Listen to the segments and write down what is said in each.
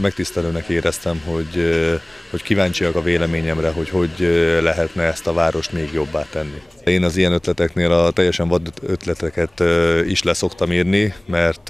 Megtisztelőnek éreztem, hogy, hogy kíváncsiak a véleményemre, hogy hogy lehetne ezt a várost még jobbá tenni. Én az ilyen ötleteknél a teljesen vad ötleteket is leszoktam írni, mert,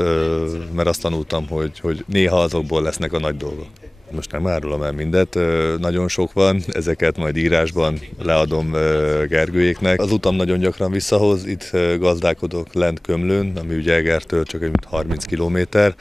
mert azt tanultam, hogy, hogy néha azokból lesznek a nagy dolgok. Most nem árulom el mindet, nagyon sok van, ezeket majd írásban leadom Gergőjéknek. Az utam nagyon gyakran visszahoz, itt gazdálkodok lent Kömlőn, ami ugye Egertől csak 30 kilométer,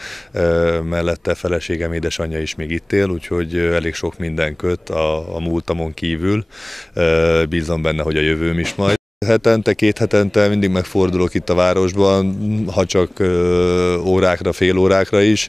mellette feleségem édesanyja is még itt él, úgyhogy elég sok minden köt a, a múltamon kívül. Bízom benne, hogy a jövőm is majd. Hetente, két hetente mindig megfordulok itt a városban, ha csak órákra, fél órákra is.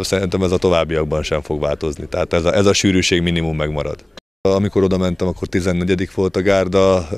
Szerintem ez a továbbiakban sem fog változni. Tehát ez a, ez a sűrűség minimum megmarad. Amikor oda mentem, akkor 14 volt a gárda,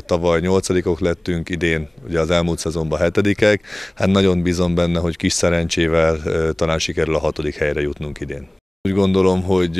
tavaly 8 lettünk, idén ugye az elmúlt szezonban 7 Hát nagyon bízom benne, hogy kis szerencsével talán sikerül a hatodik helyre jutnunk idén. Úgy gondolom, hogy,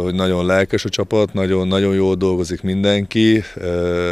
hogy nagyon lelkes a csapat, nagyon, nagyon jól dolgozik mindenki,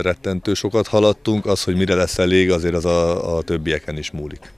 rettentő sokat haladtunk, az, hogy mire lesz elég, azért az a, a többieken is múlik.